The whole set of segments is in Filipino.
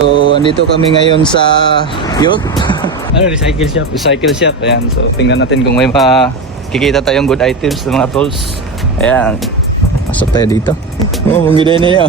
So, andito kami ngayon sa Youth. Ano, recycle shop? Recycle shop. Ayan. So, tingnan natin kung may makikita tayong good items ng mga tools. Ayan. Pasok tayo dito. Oh, mong gida na.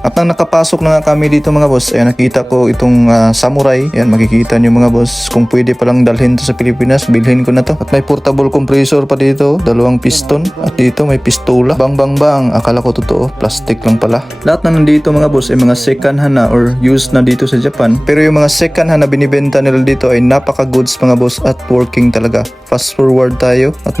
At nang nakapasok na nga kami dito mga boss, ay nakita ko itong ah, samurai. Yan, makikita nyo mga boss. Kung pwede palang dalhin to sa Pilipinas, bilhin ko na to. At may portable compressor pa dito, dalawang piston. At dito may pistola. Bang bang bang, akala ko totoo, plastic lang pala. Lahat na nandito mga boss ay mga second hand na or used na dito sa Japan. Pero yung mga second hand na binibenta nila dito ay napaka goods mga boss at working talaga. Fast forward tayo at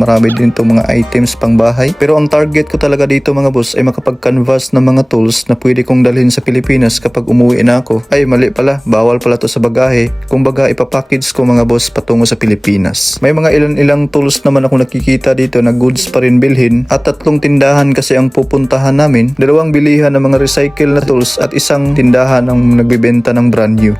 marami din to mga items pang bahay. Pero ang target ko talaga dito mga boss ay makapag-canvas ng mga tools na pwede kong dalhin sa Pilipinas kapag umuwi na ako. Ay mali pala, bawal pala to sa bagahe. Kung baga ipapackage ko mga boss patungo sa Pilipinas. May mga ilan-ilang tools naman ako nakikita dito na goods pa rin bilhin at tatlong tindahan kasi ang pupuntahan namin. Dalawang bilihan ng mga recycle na tools at isang tindahan ang nagbibenta ng brand new.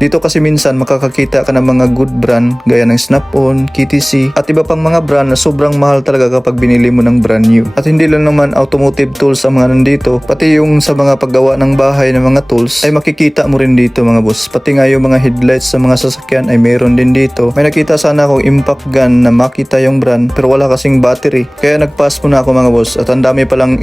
Dito kasi minsan makakakita ka ng mga good brand gaya ng Snap-on, KTC at iba pang mga brand na sobrang mahal talaga kapag binili mo ng brand new. At hindi lang naman automotive tools ang mga nandito, pati yung sa mga paggawa ng bahay ng mga tools ay makikita mo rin dito mga boss. Pati nga yung mga headlights sa mga sasakyan ay meron din dito. May nakita sana akong impact gun na makita yung brand pero wala kasing battery. Kaya nagpass muna ako mga boss at ang dami palang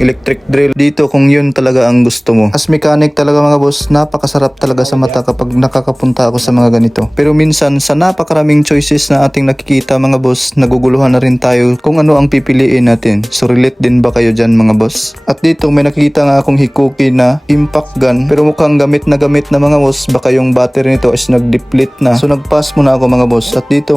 electric drill dito kung yun talaga ang gusto mo. As mechanic talaga mga boss, napakasarap talaga sa mata kapag nakakapunta ako sa mga ganito. Pero minsan sa napakaraming choices na ating nakikita mga boss, naguguluhan na rin tayo kung ano ang pipiliin natin. So relate din ba kayo dyan mga boss? At dito may nakita nga akong hikuki na impact gun pero mukhang gamit na gamit na mga boss baka yung battery nito is nag-deplete na. So nag-pass muna ako mga boss. At dito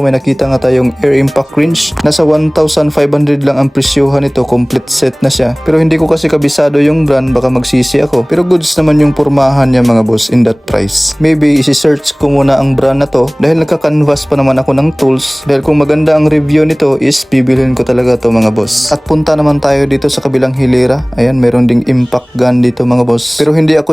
may nakita nga tayong air impact wrench. Nasa 1,500 lang ang presyohan nito, complete set na siya. Pero hindi ko kasi kabisado yung brand, baka magsisi ako. Pero goods naman yung pormahan niya mga boss in that price. Maybe isi-search ko muna ang brand na to dahil nagka-canvas pa naman ako ng tools. Dahil kung maganda ang review nito is bibilhin ko talaga to mga boss. At punta naman tayo dito sa kabilang hilera. Ayan, meron ding impact gun dito mga boss. Pero hindi ako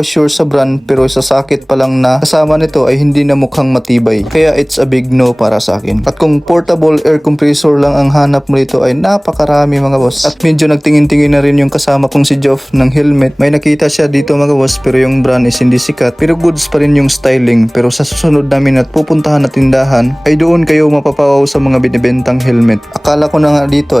sure sa brand pero sa sakit pa lang na kasama nito ay hindi na mukhang matibay. Kaya it's a big no para sa akin. At kung portable air compressor lang ang hanap mo dito ay napakarami mga boss. At medyo nagtingin-tingin na rin yung kasama kong si Joff ng helmet. May nakita siya dito mga boss pero yung brand is hindi sikat. Pero goods pa rin yung styling. Pero sa susunod namin at pupuntahan na tindahan ay doon kayo mapapawaw sa mga binibentang helmet. Akala ko na nga dito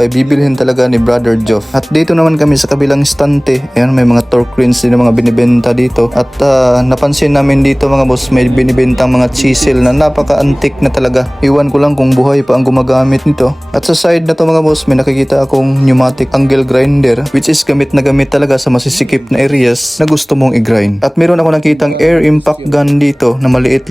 ay bibilhin talaga ni Brother Joff. At dito naman kami sa kabilang stante. Ayan may mga torque wrench din na mga binibenta dito. At ah, napansin namin dito mga boss may binibentang mga chisel na napaka-antique na talaga. Iwan ko lang kung buhay pa ang gumagamit nito. At sa side na to mga boss may nakikita akong pneumatic angle grinder which is gamit na gamit talaga sa masisikip na areas na gusto mong i-grind. At meron ako nakitang air impact gun dito na maliit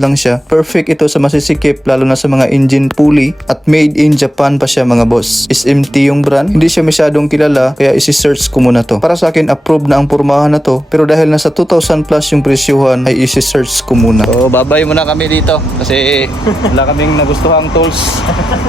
lang siya. Perfect ito sa masisikip lalo na sa mga engine pulley at made in Japan pa siya mga boss. SMT yung brand. Hindi siya masyadong kilala kaya isi-search ko muna to. Para sa akin approved na ang pormahan na to pero dahil nasa 2,000 plus yung presyuhan ay isi-search ko muna. So babay muna kami dito kasi wala kaming nagustuhang tools.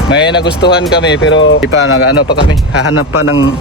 May nagustuhan kami pero di pa nag ano pa kami. Hahanap pa ng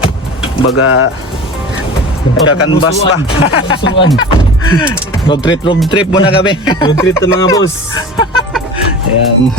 baga Nagkakanbas pa. Road trip, road trip muna kami. Road trip to mga boss. Ayan.